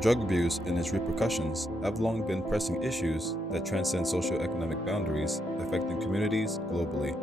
Drug abuse and its repercussions have long been pressing issues that transcend socioeconomic boundaries, affecting communities globally.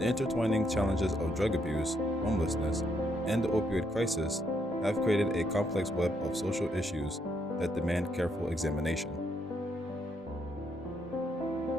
The intertwining challenges of drug abuse, homelessness, and the opioid crisis have created a complex web of social issues that demand careful examination.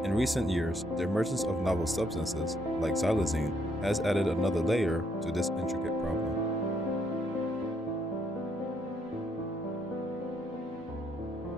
In recent years, the emergence of novel substances like xylazine has added another layer to this intricate problem.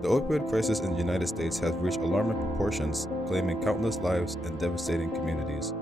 The opioid crisis in the United States has reached alarming proportions, claiming countless lives and devastating communities.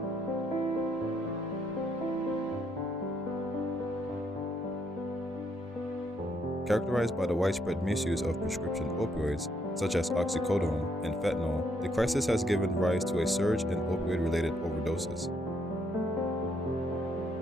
Characterized by the widespread misuse of prescription opioids, such as oxycodone and fentanyl, the crisis has given rise to a surge in opioid related overdoses.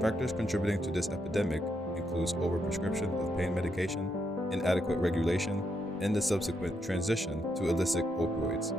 Factors contributing to this epidemic includes overprescription of pain medication, inadequate regulation, and the subsequent transition to illicit opioids.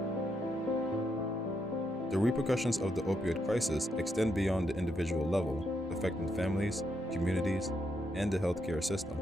The repercussions of the opioid crisis extend beyond the individual level, affecting families, communities, and the healthcare system.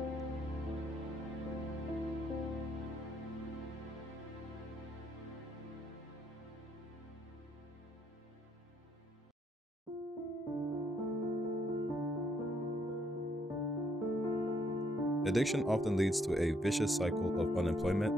Addiction often leads to a vicious cycle of unemployment,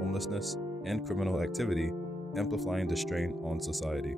homelessness, and criminal activity, amplifying the strain on society.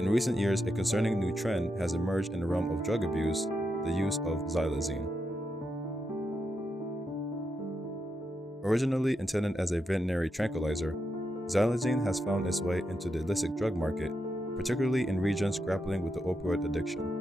In recent years, a concerning new trend has emerged in the realm of drug abuse the use of xylazine. Originally intended as a veterinary tranquilizer, xylazine has found its way into the illicit drug market, particularly in regions grappling with the opioid addiction.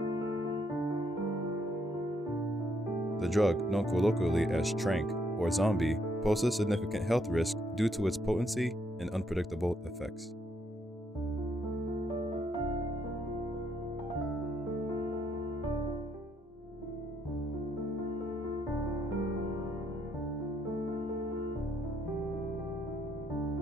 The drug, known colloquially as tranq or zombie, poses significant health risk due to its potency and unpredictable effects.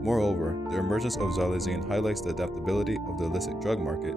Moreover, the emergence of xylazine highlights the adaptability of the illicit drug market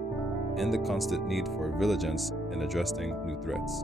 and the constant need for vigilance in addressing new threats.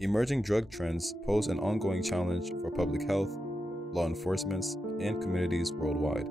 Emerging drug trends pose an ongoing challenge for public health, law enforcement, and communities worldwide.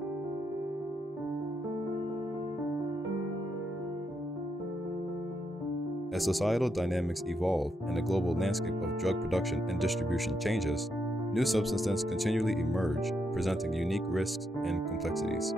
As societal dynamics evolve and the global landscape of drug production and distribution changes, new substances continually emerge, presenting unique risks and complexities.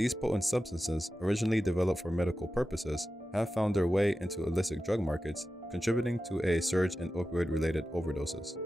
These potent substances, originally developed for medical purposes, have found their way into illicit drug markets, contributing to a surge in opioid related overdoses.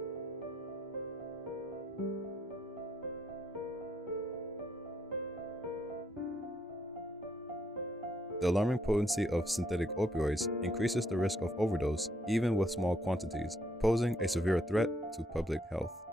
The alarming potency of synthetic opioids increases the risk of overdose even with small quantities, posing a severe threat to public health.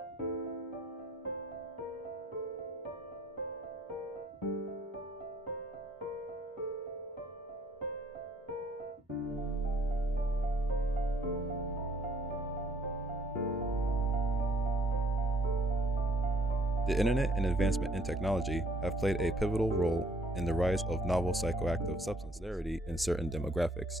The internet and advancement in technology have played a pivotal role in the rise of novel psychoactive substances in certain demographics.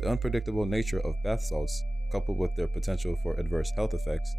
The unpredictable nature of bath salts, coupled with their potential for adverse health effects,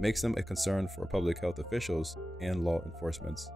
makes them a concern for public health officials and law enforcement.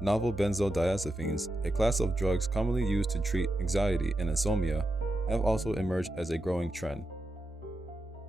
Novel benzodiazepines, a class of drugs commonly used to treat anxiety and insomnia, have also emerged as a growing trend.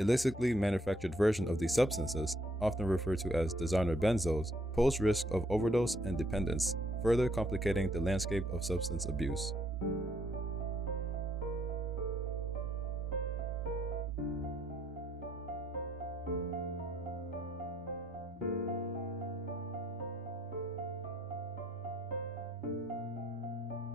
illicitly manufactured versions of these substances, often referred to as designer benzos, pose risk of overdose and dependence, further complicating the landscape of substance abuse.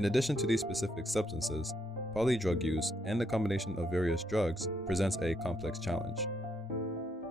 In addition to these specific substances, polydrug use and the combination of various drugs presents a complex challenge.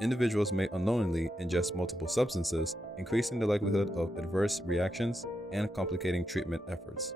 Individuals may unknowingly ingest multiple substances, increasing the likelihood of adverse reactions and complicating treatment efforts.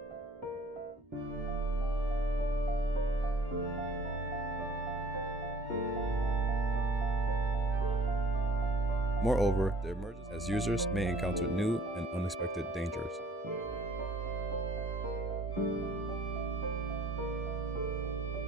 Moreover, the emergence as users may encounter new and unexpected dangers.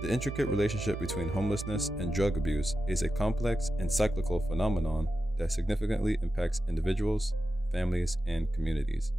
The intricate relationship between homelessness and drug abuse is a complex and cyclical phenomenon that significantly impacts individuals, families, and communities.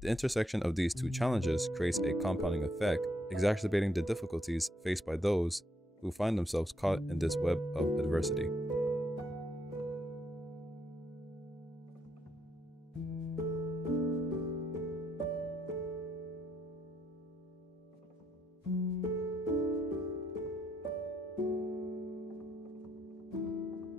The intersection of these two challenges creates a compounding effect, exacerbating the difficulties faced by those who find themselves caught in this web of adversity.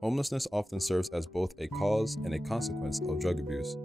Homelessness often serves as both a cause and a consequence of drug abuse.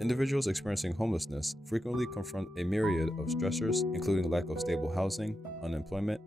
Individuals experiencing homelessness frequently confront a myriad of stressors, including lack of stable housing, unemployment,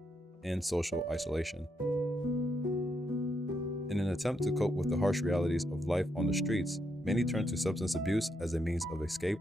and social isolation. In an attempt to cope with the harsh realities of life on the streets, many turn to substance abuse as a means of escape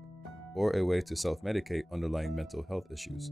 or a way to self medicate underlying mental health issues.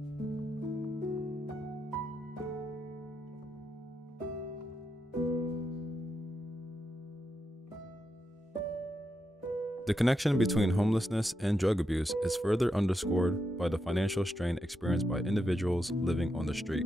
The connection between homelessness and drug abuse is further underscored by the financial strain experienced by individuals living on the street.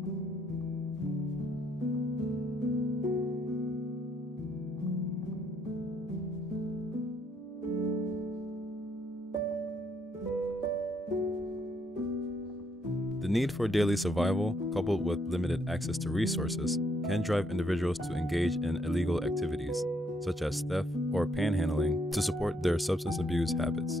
For daily survival, coupled with limited access to resources, can drive individuals to engage in illegal activities, such as theft or panhandling, to support their substance abuse habits.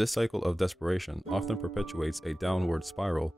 This cycle of desperation often perpetuates a downward spiral,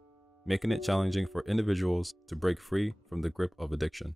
making it challenging for individuals to break free from the grip of addiction.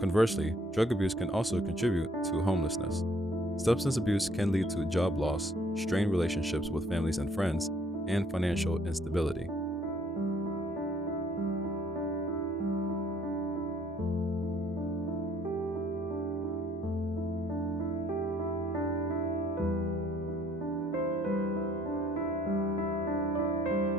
Conversely, drug abuse can also contribute to homelessness. Substance abuse can lead to job loss, strained relationships with families and friends, and financial instability.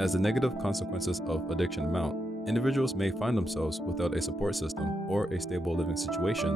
As the negative consequences of addiction mount, individuals may find themselves without a support system or a stable living situation,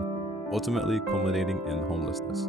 ultimately culminating in homelessness.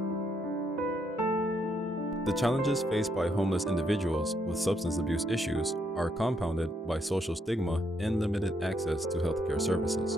The challenges faced by homeless individuals with substance abuse issues are compounded by social stigma and limited access to healthcare services.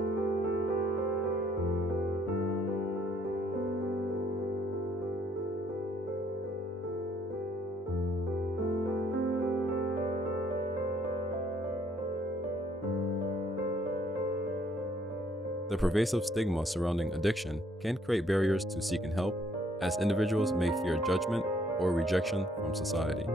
Pervasive stigma surrounding addiction can create barriers to seeking help, as individuals may fear judgment or rejection from society.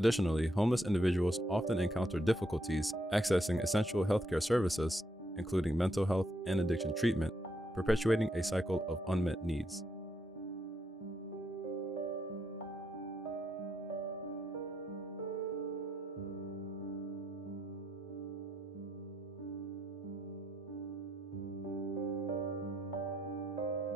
Additionally, homeless individuals often encounter difficulties accessing essential healthcare services, including mental health and addiction treatment, perpetuating a cycle of unmet needs.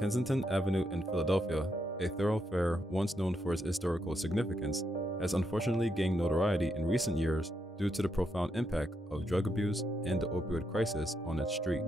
Kensington Avenue in Philadelphia a thoroughfare once known for its historical significance, has unfortunately gained notoriety in recent years due to the profound impact of drug abuse and the opioid crisis on its street.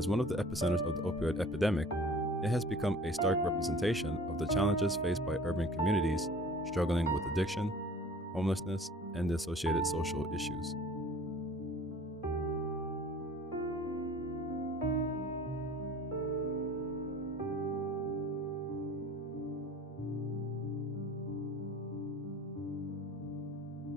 As one of the epicenters of the opioid epidemic, it has become a stark representation of the challenges faced by urban communities struggling with addiction, homelessness, and associated social issues.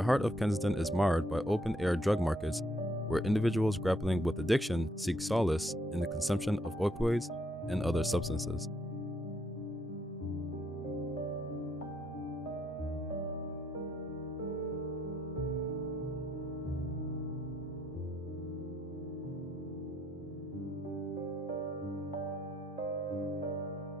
The heart of Kensington is marred by open air drug markets where individuals grappling with addiction seek solace in the consumption of opioids and other substances.